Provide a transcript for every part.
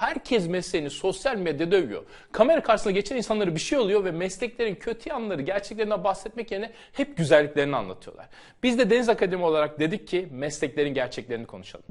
Herkes mesleğini sosyal medyada övüyor. Kamera karşısına geçen insanlara bir şey oluyor ve mesleklerin kötü yanları, gerçeklerinden bahsetmek yerine hep güzelliklerini anlatıyorlar. Biz de Deniz Akademi olarak dedik ki mesleklerin gerçeklerini konuşalım.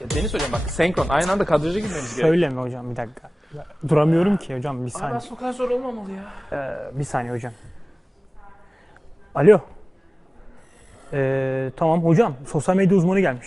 Ya Deniz hocam bak senkron aynı anda kadraja girmemiz gerekiyor. Söyleme hocam bir dakika. Duramıyorum ki hocam bir Aa, saniye. o kadar zor olmamalı ya. Ee, bir saniye hocam. Alo. Ee, tamam hocam sosyal medya uzmanı gelmiş.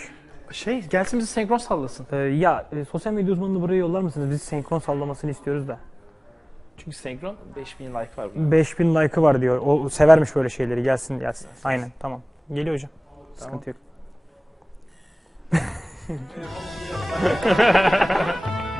Şey gelsin bizi senkron sallasın. Ee, ya e, sosyal medya uzmanını buraya yollar mısınız? Biz senkron sallamasını istiyoruz da. Çünkü senkron 5000 like var burada. 5000 like'ı var diyor. O severmiş böyle şeyleri. Gelsin gelsin. Aynen tamam. Geliyor hocam. Sıkıntı yok.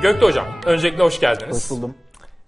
Gökte hocam öncelikle hoş geldiniz. Hoş buldum.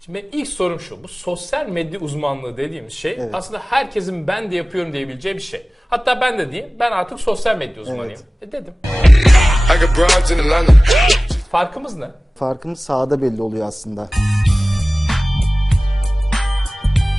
Şimdi ilk sorum şu. Bu sosyal medya uzmanlığı dediğimiz şey Evet. aslında herkesin ben de yapıyorum diyebileceği bir şey. Hatta ben de diyeyim ben artık sosyal medya uzmanıyım. E dedim. Farkımız ne? Farkımız sahada belli oluyor aslında.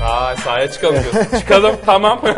Aa sahaya çıkalım diyorsun. çıkalım tamam.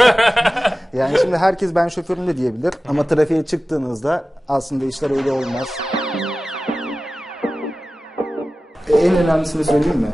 Yani şimdi herkes ben şoförüm de diyebilir ama trafiğe çıktığınızda aslında işler öyle olmaz. E, En önemlisini söyleyeyim mi?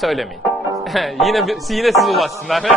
Söylemeyin. yine yine siz ulaşsınlar.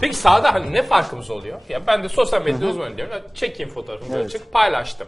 Peki sahada hani ne farkımız oluyor? Ya ben de sosyal medya uzmanıyım diyorum. Ya Çekeyim fotoğrafımı Evet. çık paylaştım.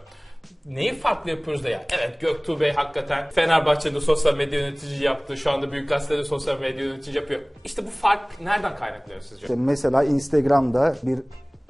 Neyi farklı yapıyoruz da ya? Evet Göktuğ Bey hakikaten Fenerbahçe'de sosyal medya yönetici yaptı. Şu anda Büyük Gazete'de sosyal medya yönetici yapıyor. İşte bu fark nereden kaynaklanıyor sizce? İşte mesela Instagram'da bir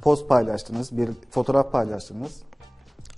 post paylaştınız, bir fotoğraf paylaştınız.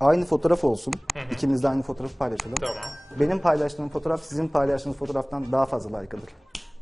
Aynı fotoğraf olsun. İkimiz de aynı fotoğrafı paylaşalım. Tamam. Benim paylaştığım fotoğraf sizin paylaştığınız fotoğraftan daha fazla like alır.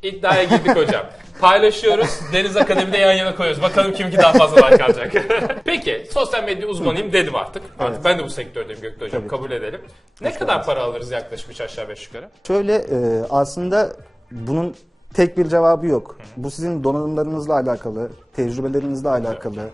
İddiaya girdik hocam. Paylaşıyoruz. Deniz Akademi'de yan yana koyuyoruz. Bakalım kiminki daha fazla like alacak. Peki sosyal medya uzmanıyım dedim artık. Artık Evet. ben de bu sektördeyim Göktuğ hocam. Tabii. Kabul edelim. Ne kadar para alırız yaklaşık 3 aşağı 5 yukarı? Şöyle e, aslında bunun tek bir cevabı yok. Bu sizin donanımlarınızla alakalı, tecrübelerinizle alakalı,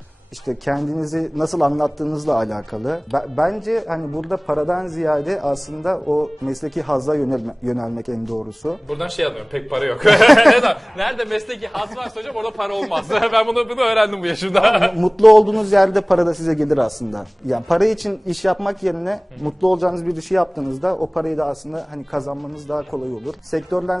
işte kendinizi nasıl anlattığınızla alakalı. Be- bence hani burada paradan ziyade aslında o mesleki hazza yönelme- yönelmek en doğrusu. Buradan şey alıyorum pek para yok. Nerede mesleki haz varsa hocam orada para olmaz. ben bunu, bunu öğrendim bu yaşımda. Mutlu olduğunuz yerde para da size gelir aslında. Yani para için iş yapmak yerine mutlu olacağınız bir işi yaptığınızda o parayı da aslında hani kazanmanız daha kolay olur. Sektörden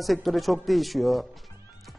sektöre çok değişiyor.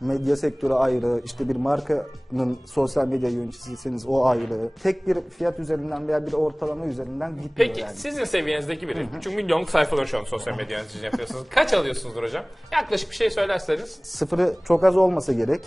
Medya sektörü ayrı, işte bir markanın sosyal medya yöneticiyseniz o ayrı. Tek bir fiyat üzerinden veya bir ortalama üzerinden gitmiyor Peki yani. sizin seviyenizdeki biri. Çünkü milyonluk sayfalar şu an sosyal medya yöneticiliği yapıyorsunuz. Kaç alıyorsunuzdur hocam? Yaklaşık bir şey söylerseniz Sıfırı çok az olmasa gerek.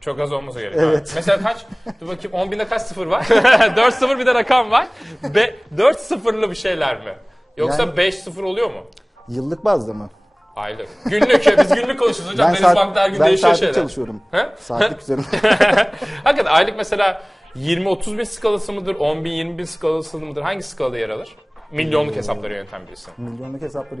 çok az olmasa gerek. Evet. Ha. Mesela kaç? Dur bakayım 10 binde kaç sıfır var? 4 sıfır bir de rakam var. Be, 4 sıfırlı bir şeyler mi? Yoksa Yani- 5 sıfır oluyor mu? Yıllık bazda mı? Aylık. Günlük ya biz günlük konuşuyoruz hocam. Deniz Bank'ta her gün ben değişiyor saatlik şeyler. çalışıyorum. He? Saatlik üzerinde. Hakikaten aylık mesela 20-30 bin skalası mıdır? 10 bin 20 bin skalası mıdır? Hangi skalada yer alır? Milyonluk hesapları yöneten birisi. Milyonluk hesapları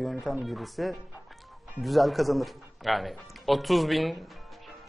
yöneten birisi güzel kazanır. Yani 30 bin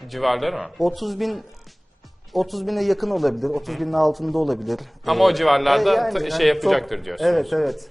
civarları mı? 30 bin 30 bine yakın olabilir, 30 binin altında olabilir. Ama Ee, o civarlarda e, yani şey yapacaktır çok- diyorsunuz. Evet, evet.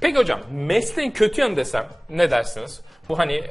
Peki hocam mesleğin kötü yanı desem ne dersiniz? Bu hani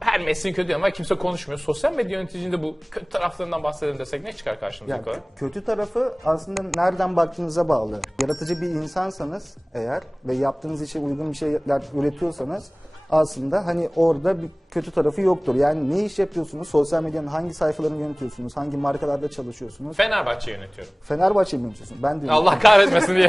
her mesleğin kötü yanı var kimse konuşmuyor. Sosyal medya yöneticiliğinde bu kötü taraflarından bahsedelim desek ne çıkar karşımıza Yani kötü tarafı aslında nereden baktığınıza bağlı. Yaratıcı bir insansanız eğer ve yaptığınız işe uygun bir şeyler üretiyorsanız aslında hani orada bir kötü tarafı yoktur. Yani ne iş yapıyorsunuz? Sosyal medyanın hangi sayfalarını yönetiyorsunuz? Hangi markalarda çalışıyorsunuz? Fenerbahçe yönetiyorum. Fenerbahçe mi yönetiyorsunuz? Ben de Allah kahretmesin diye.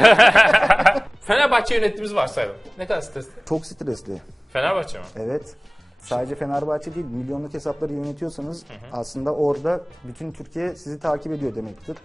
Fenerbahçe yönettiğimiz varsayalım. Ne kadar stresli? çok stresli. Fenerbahçe mi? Evet. Sadece Fenerbahçe değil, milyonluk hesapları yönetiyorsanız aslında orada bütün Türkiye sizi takip ediyor demektir.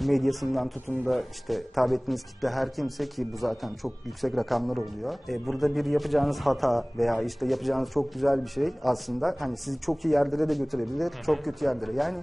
Medyasından tutun da işte tabi ettiğiniz kitle her kimse ki bu zaten çok yüksek rakamlar oluyor. E, burada bir yapacağınız hata veya işte yapacağınız çok güzel bir şey aslında hani sizi çok iyi yerlere de götürebilir, çok kötü yerlere. Yani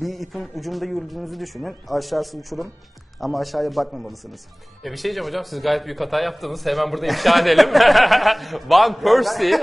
bir ipin ucunda yürüdüğünüzü düşünün. Aşağısı uçurum ama aşağıya bakmamalısınız. E bir şey diyeceğim hocam siz gayet büyük hata yaptınız. Hemen burada ifşa edelim. Van Persie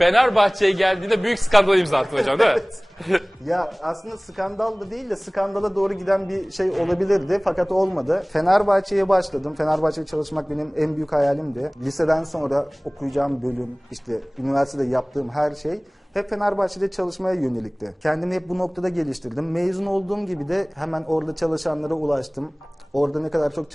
Fenerbahçe'ye geldiğinde büyük skandal imza attı hocam değil mi? Ya aslında skandal da değil de skandala doğru giden bir şey olabilirdi fakat olmadı. Fenerbahçe'ye başladım. Fenerbahçe'ye çalışmak benim en büyük hayalimdi. Liseden sonra okuyacağım bölüm, işte üniversitede yaptığım her şey hep Fenerbahçe'de çalışmaya yönelikti. Kendimi hep bu noktada geliştirdim. Mezun olduğum gibi de hemen orada çalışanlara ulaştım. Orada ne kadar çok Şey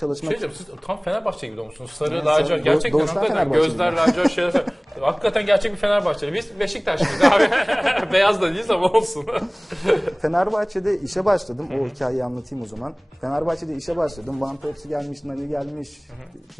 çalışmak diyeceğim, siz tam Fenerbahçe gibi doğmuşsunuz. Sarı, Evet, lacivert. Gerçekten doğuştan hakikaten gözler lacivert şeyler. hakikaten gerçek bir Fenerbahçeli. Biz Beşiktaşlıyız abi. Beyaz da değiliz ama olsun. Fenerbahçe'de işe başladım. O hikayeyi anlatayım o zaman. Fenerbahçe'de işe başladım. Van Persie gelmiş, Nani gelmiş.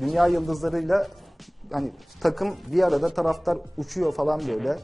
Dünya yıldızlarıyla hani takım bir arada taraftar uçuyor falan böyle.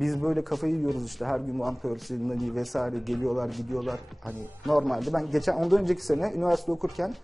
Biz böyle kafayı yiyoruz işte her gün Van Persie, Nani vesaire geliyorlar gidiyorlar. Hani normalde ben geçen ondan önceki sene üniversite okurken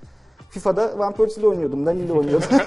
FIFA'da Van Persie ile oynuyordum, Nani ile oynuyordum.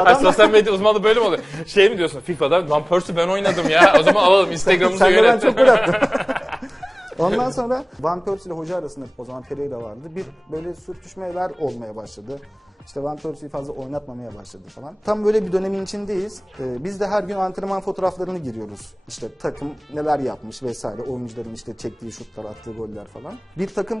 Ay, sosyal medya uzmanlığı böyle mi oluyor? Şey mi diyorsun FIFA'da Van Persie ben oynadım ya. O zaman alalım Instagram'ımızı Sen de ben yönet. çok gol attım. Ondan sonra Van Persie ile hoca arasında o zaman Pereira vardı. Bir böyle sürtüşmeler olmaya başladı. İşte Van Persie'yi fazla oynatmamaya başladı falan. Tam böyle bir dönemin içindeyiz. Ee, biz de her gün antrenman fotoğraflarını giriyoruz. İşte takım neler yapmış vesaire. Oyuncuların işte çektiği şutlar, attığı goller falan. Bir takım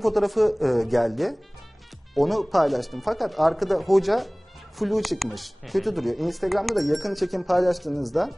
fotoğrafı e, geldi. Onu paylaştım. Fakat arkada hoca flu çıkmış. Kötü duruyor. Instagram'da da yakın çekim paylaştığınızda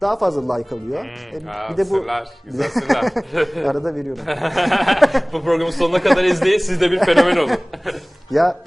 daha fazla like alıyor. E, Aa, bir de bu sırlar, güzel sırlar. arada veriyorum. Bu programın sonuna kadar izleyin siz de bir fenomen olun. Ya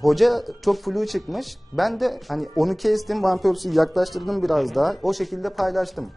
hoca çok flu çıkmış. Ben de hani onu kestim, Van Persie'yi yaklaştırdım biraz daha. O şekilde paylaştım.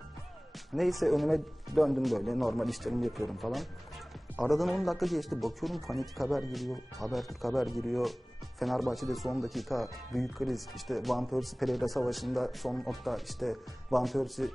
Neyse önüme döndüm böyle normal işlerimi yapıyorum falan. Aradan 10 dakika geçti. Bakıyorum fanatik haber giriyor. Habertürk haber giriyor. Fenerbahçe'de son dakika büyük kriz. İşte Van Persie Pereira savaşında son nokta işte Van Persie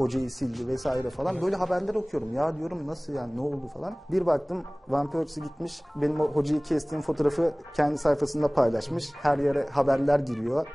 hocayı sildi vesaire falan. Böyle haberler okuyorum. Ya diyorum nasıl yani ne oldu falan. Bir baktım Van Persie gitmiş. Benim o hocayı kestiğim fotoğrafı kendi sayfasında paylaşmış. Her yere haberler giriyor.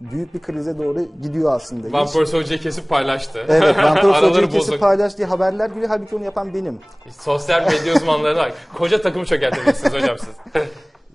Büyük bir krize doğru gidiyor aslında. Van. Persie hocayı kesip paylaştı. Evet, Van Persie hocayı kesip bozuk. paylaştığı haberler giriyor. Halbuki onu yapan benim. Sosyal medya uzmanlarına bak. Koca takımı çökertebilirsiniz hocam siz.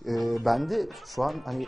Ee, ben de şu an hani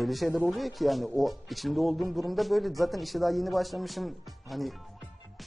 öyle şeyler oluyor ki yani o içinde olduğum durumda böyle zaten işe daha yeni başlamışım. Hani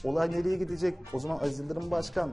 olay nereye gidecek? O zaman Aziz Yıldırım Başkan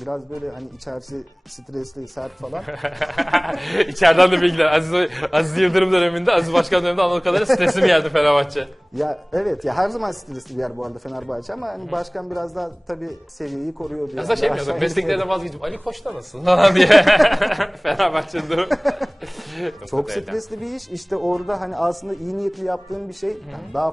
biraz böyle hani içerisi stresli, sert falan. İçeriden de bilgiler. Aziz, Aziz Yıldırım döneminde, Aziz Başkan döneminde anladığım kadarıyla stresli bir Fenerbahçe. Ya evet ya her zaman stresli bir yer bu arada Fenerbahçe ama hani başkan biraz daha tabii seviyeyi koruyor. diye. Aslında şey mi inmedi. Mesleklerden vazgeçip Ali Koç'ta nasıl falan diye. Fenerbahçe'nin durum. Çok stresli bir iş. İşte orada hani aslında iyi niyetli yaptığım bir şey, yani daha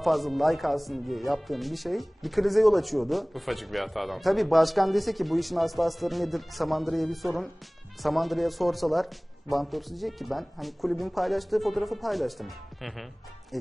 fazla like alsın diye yaptığım bir şey bir krize yol açıyordu. Ufacık bir hatadan. Tabii başkan dese ki bu işin aslı astarı nedir? Samandıra'ya bir sorun. Samandıra'ya sorsalar Van Persie diyecek ki ben hani kulübün paylaştığı fotoğrafı paylaştım. E,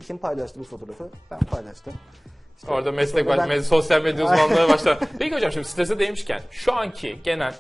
kim paylaştı bu fotoğrafı? Ben paylaştım. İşte Orada meslek baş, ben- sosyal medya uzmanlığı başlar. Peki hocam şimdi strese değmişken şu anki genel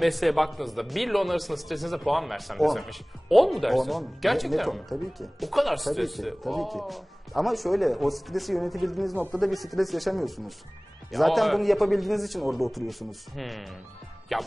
mesleğe baktığınızda 1 ile 10 arasında stresinize puan versem On. desem iş? 10 mu dersiniz? On, on. Gerçekten Net mi? Tabii ki. O kadar Tabii stresli. ki, tabii ki. Ama şöyle, o stresi yönetebildiğiniz noktada bir stres yaşamıyorsunuz. Zaten evet. bunu yapabildiğiniz için orada oturuyorsunuz. Ya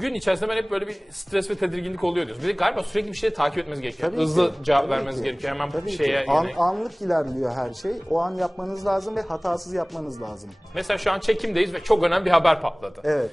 gün içerisinde ben hep böyle bir stres ve tedirginlik oluyor diyoruz. Bir de galiba sürekli bir şeyi takip etmeniz gerekiyor. Tabii Hızlı ki, cevap tabii vermeniz ki. gerekiyor. Hemen Tabii şeye ki. An- yönelik. anlık ilerliyor her şey. O an yapmanız lazım ve hatasız yapmanız lazım. Mesela şu an çekimdeyiz ve çok önemli bir haber patladı. Evet.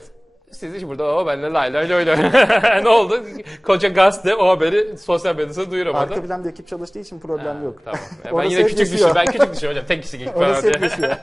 Siz hiç burada o benle lay lay lay lay. ne oldu? Koca gazete o haberi sosyal medyasında duyuramadı. Arka planda ekip çalıştığı için problem yok. Tamam. Ben yine küçük yaşıyor. düşüyorum. Ben küçük düşüyorum hocam. Tek kişilik falan Orası hep diye.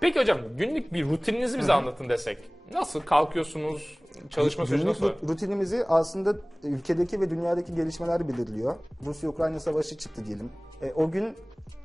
Peki hocam günlük bir rutininizi bize anlatın desek. Nasıl kalkıyorsunuz? Çalışma süreci Günlük nasıl? rut- rutinimizi aslında ülkedeki ve dünyadaki gelişmeler belirliyor. Rusya-Ukrayna savaşı çıktı diyelim. E, o gün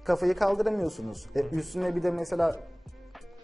kafayı kaldıramıyorsunuz. E, üstüne bir de mesela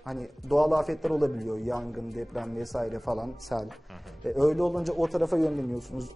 hani doğal afetler olabiliyor. Yangın, deprem vesaire falan, sel. E, öyle olunca o tarafa yönleniyorsunuz.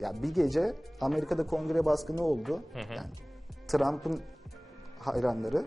Ya bir gece Amerika'da kongre baskını oldu. Yani Trump'ın hayranları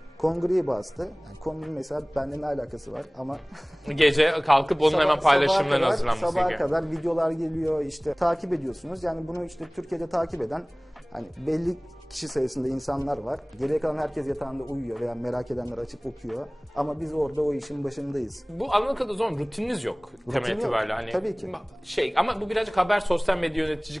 kongreyi bastı. Yani kongre mesela bende ne alakası var ama Gece kalkıp onun Sabah- hemen kadar- hazırlanması Sabaha gerekiyor. kadar videolar geliyor işte takip ediyorsunuz. Yani bunu işte Türkiye'de takip eden hani belli kişi sayısında insanlar var. Geriye kalan herkes yatağında uyuyor veya merak edenler açıp okuyor. Ama biz orada o işin başındayız. Bu anladığım kadarıyla zaman rutininiz yok temel Rutin yok. itibariyle. Hani Tabii ki. Şey ama bu birazcık haber sosyal medya yönetici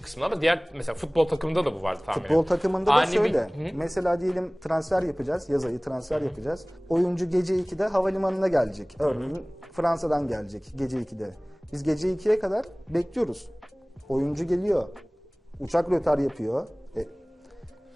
kısmında ama diğer mesela futbol takımında da bu vardı tahmin Futbol takımında da Ani bir- şöyle. Hı. Mesela diyelim transfer yapacağız. Yaz ayı transfer yapacağız. Oyuncu gece 2'de havalimanına gelecek. Örneğin Fransa'dan gelecek gece 2'de. Biz gece 2'ye kadar bekliyoruz. Oyuncu geliyor. Uçak rötar yapıyor.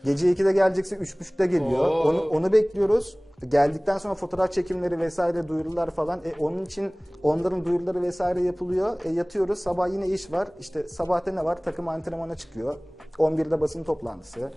Gece 2'de gelecekse 3.30'da geliyor. Oo. Onu onu bekliyoruz. Geldikten sonra fotoğraf çekimleri vesaire duyurular falan. E, onun için onların duyuruları vesaire yapılıyor. E, yatıyoruz. Sabah yine iş var. İşte sabahta ne var? Takım antrenmana çıkıyor. 11'de basın toplantısı.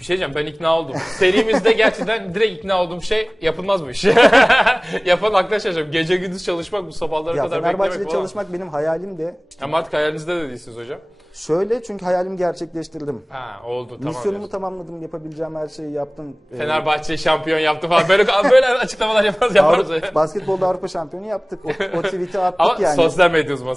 Bir şey diyeceğim ben ikna oldum. Serimizde gerçekten direkt ikna olduğum şey yapılmaz bu iş. Yapan arkadaşlar gece gündüz çalışmak bu sabahlara Ya kadar Fenerbahçe'de beklemek falan. çalışmak benim hayalim de. Ama artık hayalinizde de değilsiniz hocam. Şöyle çünkü hayalimi gerçekleştirdim. Ha oldu tamam. Misyonumu diyorsun. tamamladım. Yapabileceğim her şeyi yaptım. Ee, Fenerbahçe şampiyon yaptı falan. Böyle, böyle açıklamalar yaparız. yaparız. Avrupa- basketbolda Avrupa şampiyonu yaptık. O, o tweet'i attık Ama yani. sosyal medya uzmanı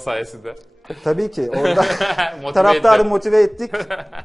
sayesinde. Tabii ki. Orada Motive taraftarı etti. motive ettik.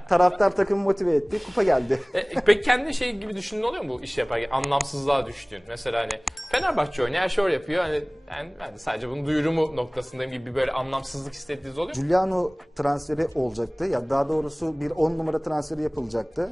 Taraftar takımı motive ettik. Kupa geldi. E, peki kendi şey gibi düşündüğün oluyor mu bu iş yaparken? Anlamsızlığa düştüğün. Mesela hani Fenerbahçe oynuyor, her şey yapıyor. Hani ben, ben de sadece bunun duyurumu noktasındayım gibi bir böyle anlamsızlık hissettiğiniz oluyor mu? Giuliano transferi olacaktı. Ya daha doğrusu bir 10 numara transferi yapılacaktı.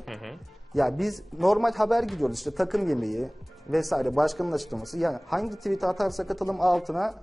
Ya biz normal haber gidiyoruz işte takım yemeği vesaire başkanın açıklaması. Yani hangi tweet atarsak atalım altına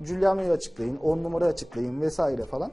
Giuliano'yu açıklayın, 10 numara açıklayın vesaire falan.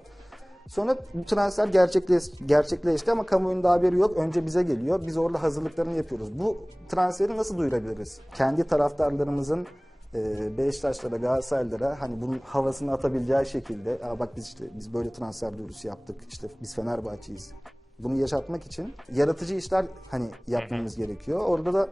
Sonra bu transfer gerçekleş, gerçekleşti ama kamuoyunda haberi yok. Önce bize geliyor. Biz orada hazırlıklarını yapıyoruz. Bu transferi nasıl duyurabiliriz? Kendi taraftarlarımızın e, Beşiktaşlara, Galatasaraylara hani bunun havasını atabileceği şekilde Aa bak biz işte biz böyle transfer duyurusu yaptık. İşte biz Fenerbahçeyiz. Bunu yaşatmak için yaratıcı işler hani yapmamız gerekiyor. Orada da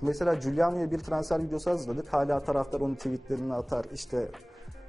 mesela Giuliano'ya bir transfer videosu hazırladık. Hala taraftar onun tweetlerini atar. İşte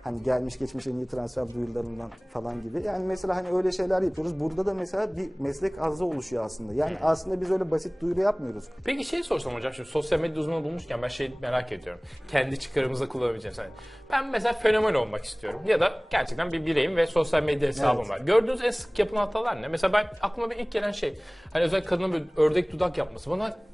hani gelmiş geçmiş en iyi transfer duyurularından falan gibi. Yani mesela hani öyle şeyler yapıyoruz. Burada da mesela bir meslek hazzı oluşuyor aslında. Yani aslında biz öyle basit duyuru yapmıyoruz. Peki şey sorsam hocam şimdi sosyal medya uzmanı bulmuşken ben şey merak ediyorum. Kendi çıkarımıza kullanabileceğim. Yani ben mesela fenomen olmak istiyorum. Ya da gerçekten bir bireyim ve sosyal medya hesabım Evet. var. Gördüğünüz en sık yapılan hatalar ne? Mesela ben aklıma bir ilk gelen şey. Hani özellikle kadının böyle ördek dudak yapması. Bana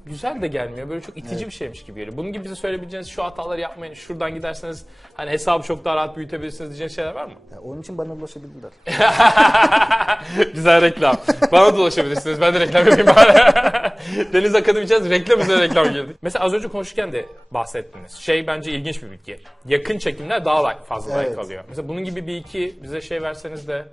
güzel de gelmiyor. Böyle çok itici bir şeymiş gibi geliyor. Bunun gibi bize söyleyebileceğiniz şu hataları yapmayın. Şuradan giderseniz hani hesabı çok daha rahat büyütebilirsiniz diyeceğiniz şeyler var mı? Ya onun için bana ulaşabilirler. Güzel reklam. Bana da ulaşabilirsiniz. Ben de reklam yapayım bari. Deniz Akademi için reklam üzerine reklam girdik. Mesela az önce konuşurken de bahsettiniz. Şey bence ilginç bir bilgi. Yakın çekimler daha fazla Evet. alıyor. Mesela bunun gibi bir iki bize şey verseniz de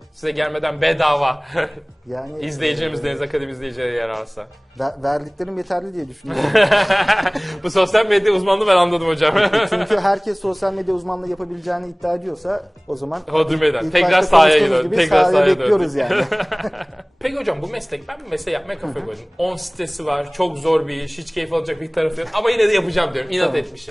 size gelmeden bedava Yani izleyicilerimiz e, Deniz Akademi izleyicileri yer alsa. Ver- verdiklerim yeterli diye düşünüyorum. Bu sosyal medya uzmanlığı ben anladım hocam. Çünkü herkes sosyal medya uzmanlığı yapabileceğini iddia ediyorsa o zaman Hodri meydan. Tekrar sahaya gibi Tekrar sahaya sahaya bekliyoruz yani. Peki hocam bu meslek, ben bu mesleği yapmaya kafaya koydum. 10 sitesi var, çok zor bir iş, hiç keyif alacak bir tarafı yok. Ama yine de yapacağım diyorum, inat Tamam, etmişim.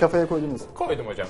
Kafaya koydunuz. Koydum hocam.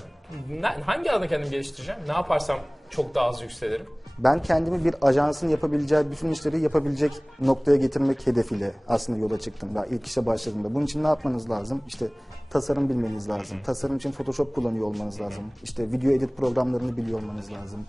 Ne- hangi alanda kendimi geliştireceğim? Ne yaparsam çok daha az yükselirim? Ben kendimi bir ajansın yapabileceği bütün işleri yapabilecek noktaya getirmek hedefiyle aslında yola çıktım. Daha ilk işe başladığımda. Bunun için ne yapmanız lazım? İşte tasarım bilmeniz lazım. Tasarım için Photoshop kullanıyor olmanız lazım. İşte video edit programlarını biliyor olmanız lazım.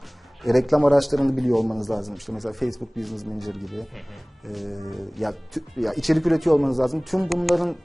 E, reklam araçlarını biliyor olmanız lazım. İşte mesela Facebook Business Manager gibi. E, ya, ya içerik üretiyor olmanız lazım. Tüm bunların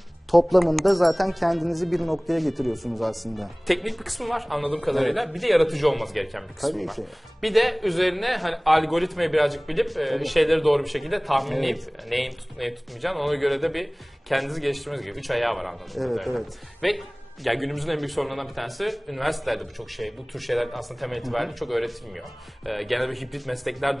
toplamında zaten kendinizi bir noktaya getiriyorsunuz aslında. Teknik bir kısmı var anladığım kadarıyla. Bir de yaratıcı olması gereken bir kısmı Tabii var. ki. Bir de üzerine hani algoritmayı birazcık bilip e, şeyleri doğru bir şekilde tahminleyip neyin tutup neyi tutmayacağını ona göre de bir kendinizi geliştirmeniz gerekiyor. Üç ayağı var anladığım Evet, kadarıyla. evet. Ve ya günümüzün en büyük sorunlarından bir tanesi üniversitelerde bu çok şey, bu tür şeyler aslında temel itibariyle çok öğretilmiyor. Ee, genel bir hibrit meslekler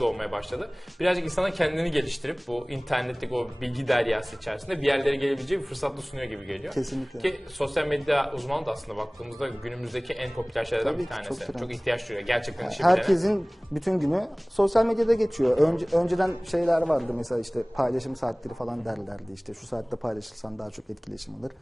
doğmaya başladı. Birazcık insana kendini geliştirip bu internetteki o bilgi deryası içerisinde bir yerlere gelebileceği bir fırsat da sunuyor gibi geliyor. Kesinlikle. Ki sosyal medya uzmanı da aslında baktığımızda günümüzdeki en popüler şeylerden Tabii bir tanesi. çok Çok, ihtiyaç duyuyor gerçekten işi bilene. Herkesin bütün günü sosyal medyada geçiyor. Önce, önceden şeyler vardı mesela işte paylaşım saatleri falan derlerdi. İşte şu saatte paylaşırsan daha çok etkileşim alır.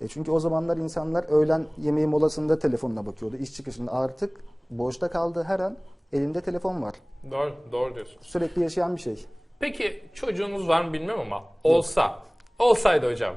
E çünkü o zamanlar insanlar öğlen yemeği molasında telefonuna bakıyordu. İş çıkışında artık boşta kaldığı her an elinde telefon var. Doğru, doğru diyorsun. Sürekli yaşayan bir şey. Peki çocuğunuz var mı bilmem ama olsa, olsaydı hocam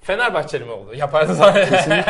Fenerbahçeli mi oldu? Yapardınız ama.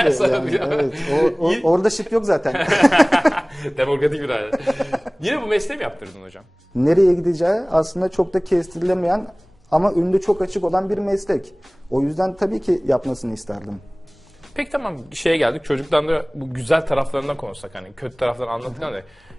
Kesinlikle yani, evet. O, o- orada şip yok zaten. Demokratik bir aile. Yine bu mesleği mi yaptırdın hocam? Nereye gideceği aslında çok da kestirilemeyen ama önünde çok açık olan bir meslek. O yüzden tabii ki yapmasını isterdim. Peki tamam şeye geldik. Çocuktan da bu güzel taraflarından konuşsak hani kötü taraflarını anlattıktan da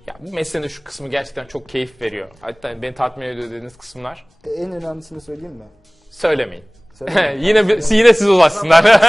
ya bu mesleğin şu kısmı gerçekten çok keyif veriyor. Hatta beni tatmin ediyor dediğiniz kısımlar E, en önemlisini söyleyeyim mi? söylemeyin. Söylemeyin. yine bir- yine siz ulaşsınlar.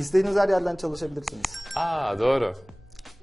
İstediğiniz her yerden çalışabilirsiniz. Aa doğru.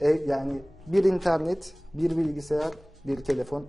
E, yani bir internet, bir bilgisayar, bir telefon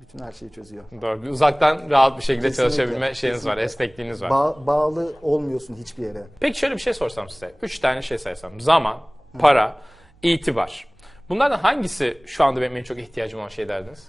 bütün her şeyi çözüyor. Doğru. Uzaktan rahat bir şekilde Kesinlikle, çalışabilme şeyiniz var, kesinlikle. esnekliğiniz var. Ba- bağlı olmuyorsun hiçbir yere. Peki şöyle bir şey sorsam size. Üç tane şey saysam. Zaman, para, itibar. Bunlardan hangisi şu anda benim en çok ihtiyacım olan şey derdiniz?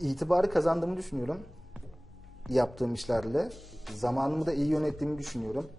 İtibarı kazandığımı düşünüyorum. Yaptığım işlerle. Zamanımı da iyi yönettiğimi düşünüyorum.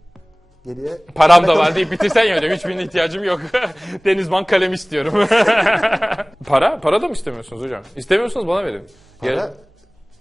Geriye Param da var deyip bitirsen ya hocam. 3000 ihtiyacım yok. Denizbank kalem istiyorum. para? Para da mı istemiyorsunuz hocam? İstemiyorsunuz bana verin. Para, Gel-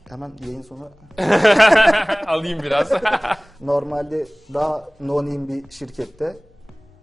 hemen yayın sonu alayım biraz. normalde daha no bir şirkette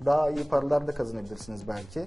daha iyi paralar da kazanabilirsiniz belki.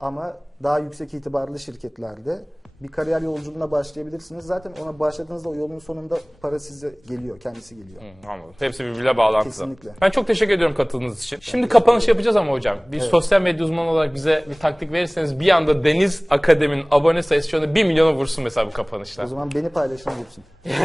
Ama daha yüksek itibarlı şirketlerde bir kariyer yolculuğuna başlayabilirsiniz. Zaten ona başladığınızda o yolun sonunda para size geliyor, kendisi geliyor. Hı, Anladım. Hepsi birbiriyle bağlantılı. Kesinlikle. Ben çok teşekkür ediyorum katıldığınız için. Şimdi kapanış yapacağız ama hocam. Bir sosyal medya uzmanı olarak bize bir taktik verirseniz bir anda Deniz Akademi'nin abone sayısı şu anda 1 milyona vursun mesela bu kapanışta. O zaman beni paylaşın gitsin.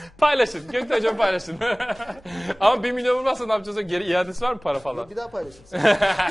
Paylaşın. Gökte hocam paylaşın. Ama 1 milyon vurmazsa ne yapacağız? Geri iadesi var mı para falan? Bir daha paylaşın.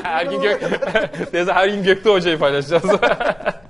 her gün Gök Neyse, her gün Gökte Hoca'yı paylaşacağız.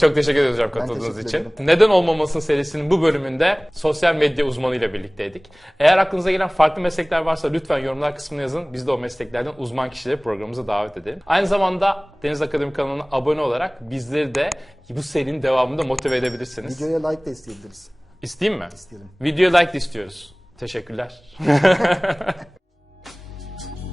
Çok teşekkür ederiz hocam katıldığınız için. ederim. Neden olmamasın serisinin bu bölümünde sosyal medya uzmanıyla birlikteydik. Eğer aklınıza gelen farklı meslekler varsa lütfen yorumlar kısmına yazın. Biz de o mesleklerden uzman kişileri programımıza davet edelim. Aynı zamanda Deniz Akademi kanalına abone olarak bizleri de bu serinin devamında motive edebilirsiniz. Videoya like de isteyebiliriz. İsteyeyim mi? İsteyelim. Video like de istiyoruz. Teşekkürler.